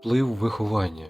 Вплив виховання.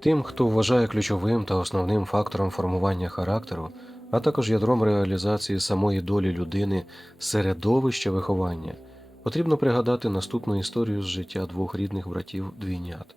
Тим, хто вважає ключовим та основним фактором формування характеру, а також ядром реалізації самої долі людини середовище виховання, потрібно пригадати наступну історію з життя двох рідних братів двійнят.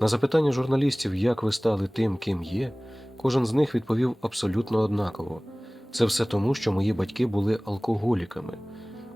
На запитання журналістів, як ви стали тим, ким є, кожен з них відповів абсолютно однаково. Це все тому, що мої батьки були алкоголіками.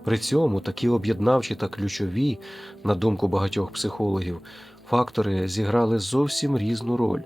При цьому такі об'єднавчі та ключові, на думку багатьох психологів, фактори зіграли зовсім різну роль.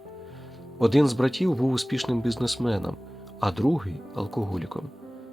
Один з братів був успішним бізнесменом, а другий алкоголіком.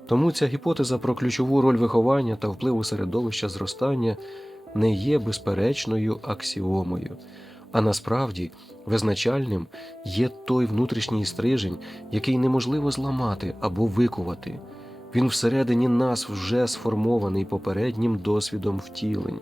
Тому ця гіпотеза про ключову роль виховання та впливу середовища зростання не є безперечною аксіомою, а насправді визначальним є той внутрішній стрижень, який неможливо зламати або викувати. Він всередині нас вже сформований попереднім досвідом втілень.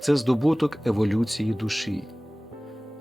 Це здобуток еволюції душі.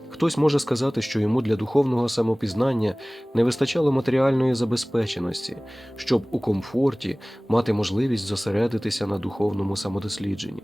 Хтось може сказати, що йому для духовного самопізнання не вистачало матеріальної забезпеченості, щоб у комфорті мати можливість зосередитися на духовному самодослідженні.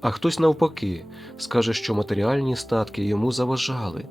А хтось навпаки скаже, що матеріальні статки йому заважали,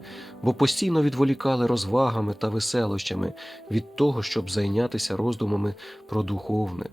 бо постійно відволікали розвагами та веселощами від того, щоб зайнятися роздумами про духовне.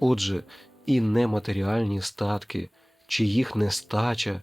Отже, і нематеріальні статки, чи їх нестача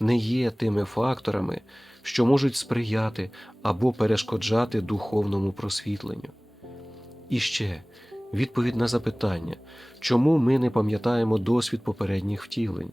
не є тими факторами, що можуть сприяти або перешкоджати духовному просвітленню. І ще відповідь на запитання, чому ми не пам'ятаємо досвід попередніх втілень.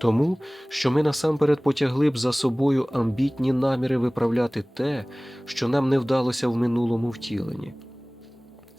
Тому, що ми насамперед потягли б за собою амбітні наміри виправляти те, що нам не вдалося в минулому втіленні.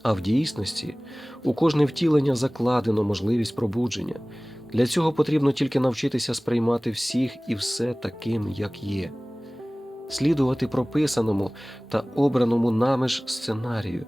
А в дійсності у кожне втілення закладено можливість пробудження. Для цього потрібно тільки навчитися сприймати всіх і все таким, як є, слідувати прописаному та обраному нами ж сценарію.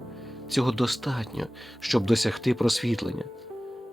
Цього достатньо, щоб досягти просвітлення.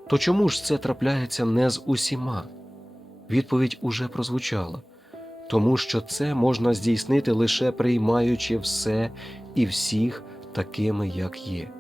То чому ж це трапляється не з усіма? Відповідь уже прозвучала тому що це можна здійснити лише приймаючи все і всіх такими, як є,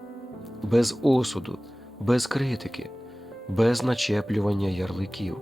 без осуду, без критики, без начеплювання ярликів.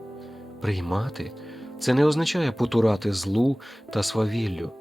Приймати це не означає потурати злу та свавіллю,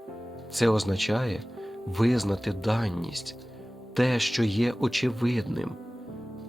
це означає визнати данність, те, що є очевидним,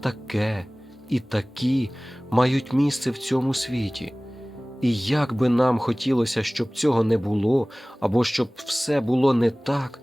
таке і такі мають місце в цьому світі. І як би нам хотілося, щоб цього не було, або щоб все було не так,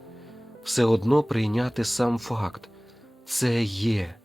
все одно прийняти сам факт це є.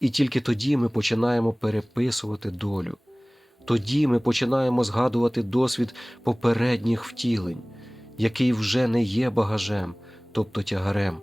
І тільки тоді ми починаємо переписувати долю. Тоді ми починаємо згадувати досвід попередніх втілень, який вже не є багажем, тобто тягарем,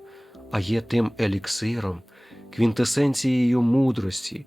а є тим еліксиром, квінтесенцією мудрості,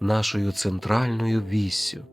нашою центральною віссю.